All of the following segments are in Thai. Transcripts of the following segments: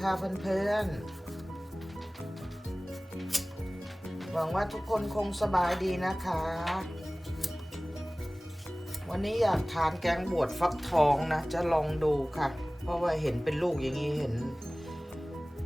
ค่ะเพื่อนๆ หวังว่าทุกคนคงสบายดีนะคะ วันนี้อยากทานแกงบวชฟักทองนะ จะลองดูค่ะ เพราะว่าเห็นเป็นลูกอย่างนี้เห็น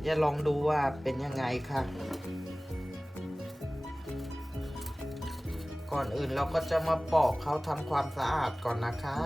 จะลองดูว่าเป็นยังไงค่ะ ก่อนอื่นเราก็จะมาปอกเขาทำความสะอาดก่อนนะคะ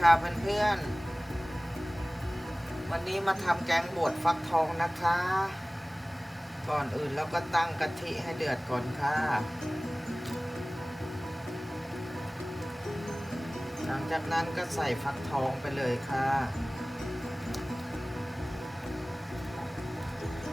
ค่ะเพื่อนๆ วันนี้มาทำแกงบวชฟักทองนะคะ ก่อนอื่นเราก็ตั้งกะทิให้เดือดก่อนค่ะ หลังจากนั้นก็ใส่ฟักทองไปเลยค่ะ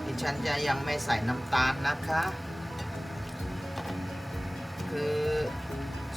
ดิฉันจะยังไม่ใส่น้ำตาลนะคะ คือ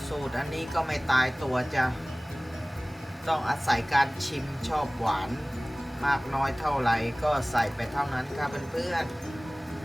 สูตรอันนี้ก็ไม่ตายตัวจะ ต้องอาศัยการชิมชอบหวาน มากน้อยเท่าไหร่ก็ใส่ไปเท่านั้นค่ะเพื่อน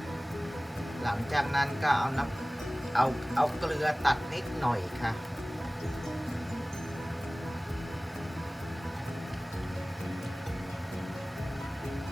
ๆ หลังจากนั้นก็เอาน้ำเอาเอาเกลือตัดนิดหน่อยค่ะ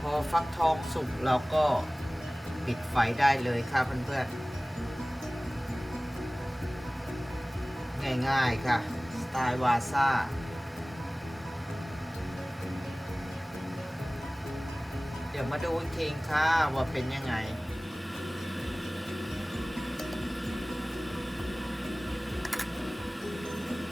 พอฟักทองสุกเราก็ปิดไฟได้เลยค่ะเพื่อนๆ ง่ายๆค่ะ สไตล์วาซ่า ดี๋ยวมาดูอีกทีค่ะว่าเป็นยังไง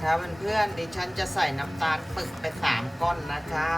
ครับเพื่อนๆดิฉันจะใส่น้ำตาลปึกไปสามก้อนนะคะ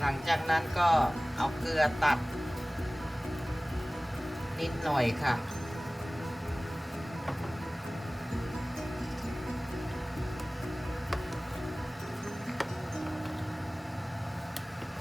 หลังจากนั้นก็เอาเกลือตัด นิดหน่อยค่ะ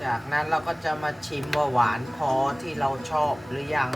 จากนั้นเราก็จะมาชิมว่าหวานพอที่เราชอบหรือยัง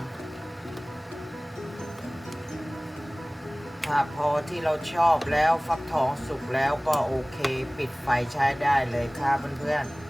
ถ้าพอที่เราชอบแล้วฟักทองสุกแล้วก็โอเค ปิดไฟใช้ได้เลยค่ะเพื่อนๆ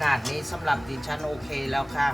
ขนาดนี้สำหรับดิฉันโอเคแล้วค่ะ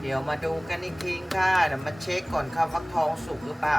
เดี๋ยวมาดูกันอีกทีค่ะเดี๋ยวมาเช็คก่อนค่ะฟักทองสุกหรือเปล่า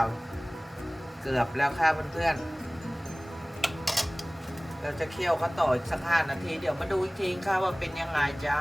เกือบแล้วค่ะเพื่อนๆเราจะเคี่ยวเขาต่ออีกสักห้านาที เดี๋ยวมาดูอีกทีค่ะว่าเป็นยังไงจ้า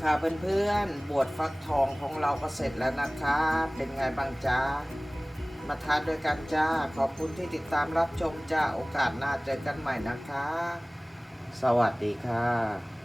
ค่ะเพื่อนๆบวชฟักทองของเราก็เสร็จแล้วนะคะ เป็นไงบ้างจ้า มาทานด้วยกันจ้า ขอบคุณที่ติดตามรับชมจ้า โอกาสหน้าเจอกันใหม่นะคะ สวัสดีค่ะ